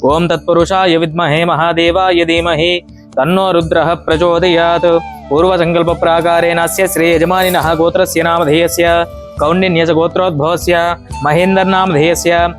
ఓం తత్పురుషాయ విద్మహే మహాదేవాయ ధీమహి తన్నో రుద్రః ప్రచోదయాత్. పూర్వసంకల్ప ప్రాకారేణ శ్రీ యజమానినః గోత్రస్య నామధేయస్య కౌండిన్యస గోత్రోద్భవస్య మహేందర్ నామధేయస్య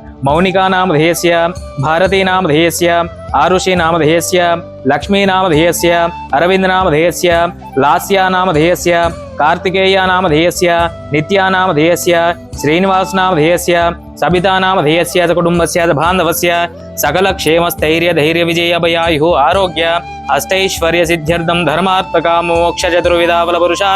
మౌనికా నామధేయస్య భారతీ నామధేయస్య ఆరుషి నామధేయస్య లక్ష్మీ నామధేయస్య అరవింద్ నామధేయస్య లాస్యా నామధేయస్య కార్తికేయ నామధేయస్య నిత్యా నామధేయస్య శ్రీనివాస్ నామధేయస్య సబితా నామధేయస్య చ కుటుంబస్య చ బాంధవస్య సకల క్షేమ స్థైర్య ధైర్య విజయ భయాయు ఆరోగ్య అష్టైశ్వర్య సిద్ధ్యర్థం ధర్మాత్మక మోక్ష చతుర్విధ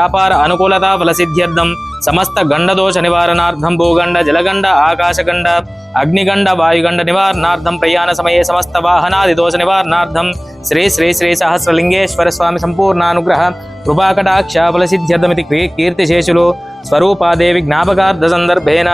వ్యాపార అనుకూలత ఫలసిద్ధ్యర్థం. సమస్త గండదోష నివారణార్థం భూగండ జలగండ ఆకాశగండ అగ్నిగండ వాయుగండ నివారణార్థం ప్రయాణ సమయే సమస్త వాహనాది దోష నివారణార్థం. శ్రీ శ్రీ శ్రీ సహస్రలింగేశ్వర స్వామి సంపూర్ణానుగ్రహ కృపాకటాక్ష ఫలసిద్ధ్యర్థమితి కీర్తిశేషులు. స్వరూపాదేవి జ్ఞాపకార్థ సందర్భేన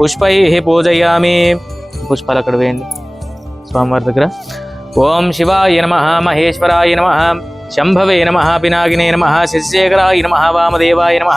పుష్పై పూజయామి. పుష్పాలు అక్కడ వేయండి. స్వామివారి దగ్గర. ఓం శివాయ నమ మహేశ్వరాయ నమ. శంభవే నమ పినాగినే నమ శశిశేఖరాయ నమ వామదేవాయ నమ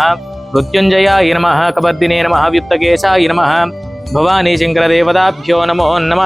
మృత్యుంజయాయ నమ కబర్దినే నమ వ్యుత్తకేశాయ నమ భవానీ శంకరదేవతాభ్యో నమో నమ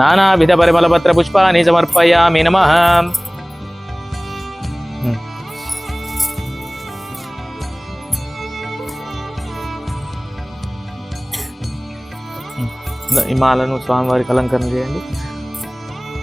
నానావిధ పరిమళపత్ర పుష్పాన్ని సమర్పయామి నమ. ఈ మాలను స్వామివారికి అలంకరణ చేయండి.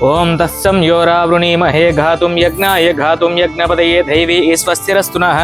ఓం తస్సం యోరావృణీమహే ఘాతుం యజ్ఞాయ ఘాతుం యజ్ఞపదయే దైవీ స్వస్తిరస్తు నః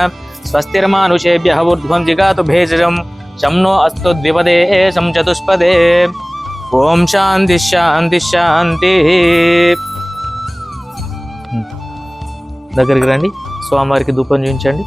స్వస్తిర్మానుషేభ్యः ఊర్ధ్వం జిగాతు భేజజం. శం నో అస్తు ద్విపదే ఏషం చతుష్పదే. ఓం శాంతి శాంతి శాంతి. దగ్గరికి రండి. స్వామివారికి ధూపం చూపించండి.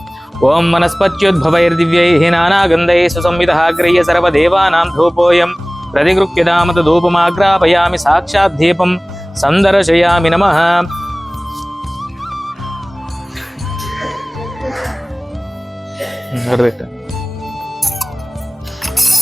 ఓం మనస్పత్యుద్భవైర్దివ్యై నానాగంధై సుసంవిధాగ్రయ్య సర్వదేవానాం ధూపోయం. ప్రతిగృహ్యదామత ధూపమాగ్రాపయామి సాక్షాద్ దీపం సందర్శయామి నమ.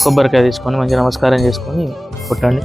కొబ్బరికాయ తీసుకొని మంచి నమస్కారం చేసుకొని కొట్టండి.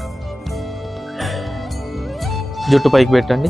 జుట్టు పైకి పెట్టండి.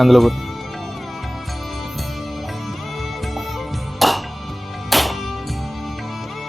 అందులో కొట్టు.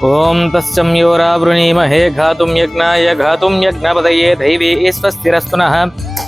ఓం తస్సం యోరావృణీమహే ఘాతుం యజ్ఞాయ ఘాతుం యజ్ఞపదయే దైవీ స్వస్తిరస్తు నః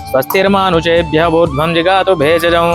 స్వస్తిర్మానుషేభ్య ఊర్ధ్వం జిగాతు భేషజం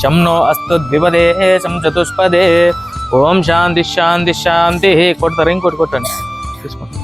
శం నో అస్తు ద్విపదే శం చతుష్పదే ఓం శాంతి శాంతి శాంతి కొడతారు ఇంకోటి కొట్టండి తీసుకోండి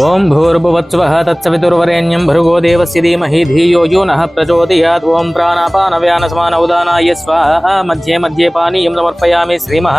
ఓం భూర్భువత్స్వ తత్సవితుర్వరేణ్యం భృగో దేవస్య ధీమహి ధియో యో నః ప్రచోదయాత్ ఓం ప్రాణాపానవ్యానసమాన ఉదానాయ స్వాహ మధ్యే మధ్యే పానీయం సమర్పయామి శ్రీమః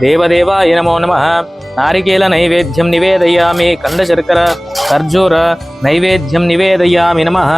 దేవదేవాయ నమో నమః నారికేల నైవేద్యం నివేదయామి కందశర్కర ఖర్జూర నైవేద్యం నివేదయామి నమః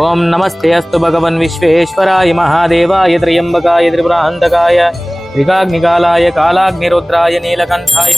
ఓం నమస్తే అస్తు భగవన్ విశ్వేశ్వరాయ మహాదేవాయ త్రయంబకాయ త్రిపురాంతకాయ త్రికాగ్నికాలాయ కాలాగ్నిరుద్రాయ నీలకంఠాయ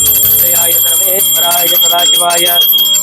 సర్వేశ్వరాయ సదాశివాయ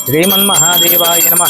శ్రీమన్మహాదేవాయ నమ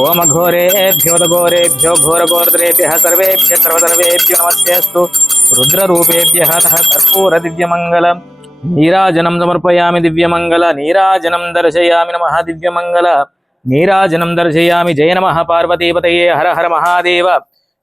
ఓం ఘోరేభ్యోదఘోరేభ్యో ఘోరఘోరతరేభ్య సర్వేభ్య సర్వసర్వేభ్యో నమస్తేస్తు రుద్రరూపేభ్య కర్పూర దివ్యమంగళం నీరాజనం సమర్పయామి దివ్యమంగళ నీరాజనం దర్శయామి నమ దివ్యమంగళ నీరాజనం దర్శయామి జయ నమ పార్వతీపతయే హర హర మహాదేవ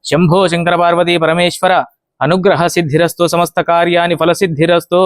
శంభో శంకర పార్వతీ పరమేశ్వర అనుగ్రహ సిద్ధిరస్తు సమస్త కార్యాన్ని ఫలసిద్ధిరస్తు